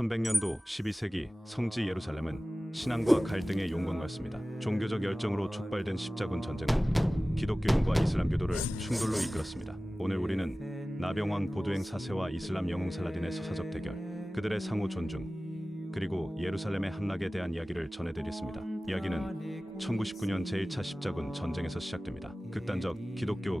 1100년도 12세기 성지 예루살렘은 신앙과 갈등의 용광로였습니다. 종교적 열정으로 촉발된 십자군 전쟁은 기독교인과 이슬람교도를 충돌로 이끌었습니다. 오늘 우리는 나병왕 보도행 사세와 이슬람 영웅 살라딘의 서사적 대결, 그들의 상호 존중, 그리고 예루살렘의 함락에 대한 이야기를 전해드리겠습니다. 이야기는 1919년 제1차 십자군 전쟁에서 시작됩니다. 극단적 기독교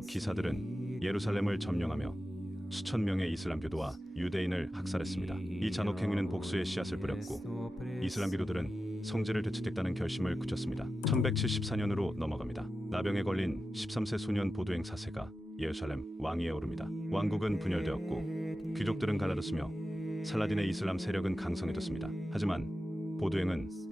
기사들은 예루살렘을 점령하며 수천 명의 이슬람 교도와 유대인을 학살했습니다. 이 잔혹 행위는 복수의 씨앗을 뿌렸고 이슬람 교도들은 성지를 되찾겠다는 결심을 굳혔습니다. 1174년으로 넘어갑니다. 나병에 걸린 13세 소년 보도행 사세가 예루살렘 왕위에 오릅니다. 왕국은 분열되었고 귀족들은 갈라졌으며 살라딘의 이슬람 세력은 강성해졌습니다. 하지만 보도행은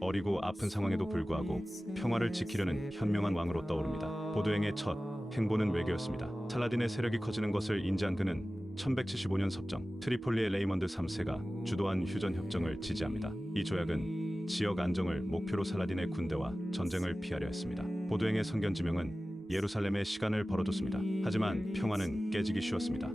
어리고 아픈 상황에도 불구하고 평화를 지키려는 현명한 왕으로 떠오릅니다. 보도행의 첫 행보는 외교였습니다. 살라딘의 세력이 커지는 것을 인지한 그는 1175년 섭정 트리폴리의 레이먼드 3세가 주도한 휴전 협정을 지지합니다. 이 조약은 지역 안정을 목표로 살라딘의 군대와 전쟁을 피하려 했습니다. 보도행의 성견 지명은 예루살렘에 시간을 벌어줬습니다. 하지만 평화는 깨지기 쉬웠습니다.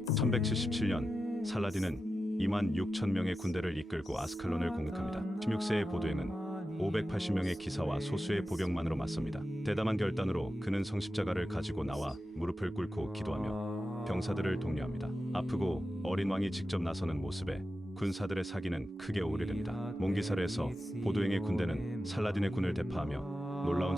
1177년 살라딘은 2만 6천 명의 군대를 이끌고 아스칼론을 공격합니다. 16세의 보도행은 580명의 기사와 소수의 보병만으로 맞섭니다. 대담한 결단으로 그는 성십자가를 가지고 나와 무릎을 꿇고 기도하며 병사들을 독려합니다. 아프고 어린 왕이 직접 나서는 모습에 군사들의 사기는 크게 오래됩니다. 몽기사르에서 보도행의 군대는 살라딘의 군을 대파하며 놀라운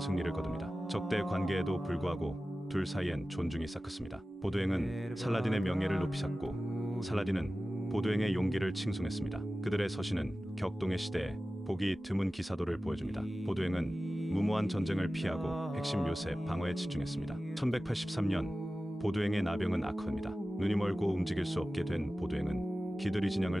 승리를 거둡니다. 적대 관계에도 불구하고 둘 사이엔 존중이 싹텄습니다. 보도행은 살라딘의 명예를 높이 샀고 살라딘은 보도행의 용기를 칭송했습니다. 그들의 서신은 격동의 시대에 보기 드문 기사도를 보여줍니다. 보도행은 무모한 전쟁을 피하고 핵심 요새 방어에 집중했습니다. 1183년 보도행의 나병은 악화됩니다. 눈이 멀고 움직일 수 없게 된 보도행은 기드리 진영을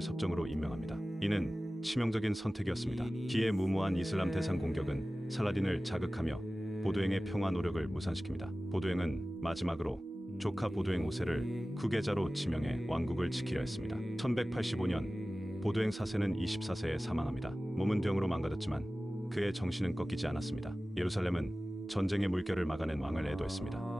섭정으로 임명합니다. 이는 치명적인 선택이었습니다. 기에 무모한 이슬람 대상 공격은 살라딘을 자극하며 보도행의 평화 노력을 무산시킵니다. 보도행은 마지막으로 조카 보도행 5세를 후계자로 지명해 왕국을 지키려 했습니다. 1185년 보도행 4세는 24세에 사망합니다. 몸은 병으로 망가졌지만 그의 정신은 꺾이지 않았습니다. 예루살렘은 전쟁의 물결을 막아낸 왕을 애도했습니다.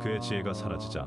그의 지혜가 사라지자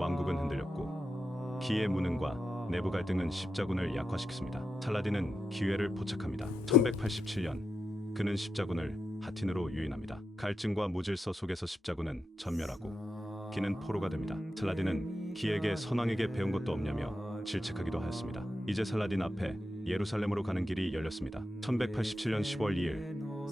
왕국은 흔들렸고 기의 무능과 내부 갈등은 십자군을 약화시켰습니다. 살라딘은 기회를 포착합니다. 1187년 그는 십자군을 하틴으로 유인합니다. 갈증과 무질서 속에서 십자군은 전멸하고 기는 포로가 됩니다. 살라딘은 기에게 선왕에게 배운 것도 없냐며 질책하기도 하였습니다. 이제 살라딘 앞에 예루살렘으로 가는 길이 열렸습니다. 1187년 10월 2일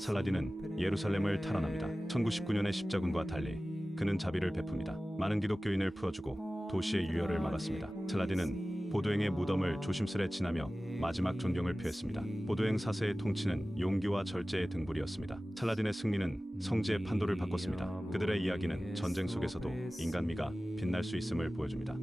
살라딘은 예루살렘을 탈환합니다. 1099년의 십자군과 달리 그는 자비를 베풉니다. 많은 기독교인을 풀어주고 도시의 유혈을 막았습니다. 살라딘은 보도행의 무덤을 조심스레 지나며 마지막 존경을 표했습니다. 보도행 사세의 통치는 용기와 절제의 등불이었습니다. 살라딘의 승리는 성지의 판도를 바꿨습니다. 그들의 이야기는 전쟁 속에서도 인간미가 빛날 수 있음을 보여줍니다.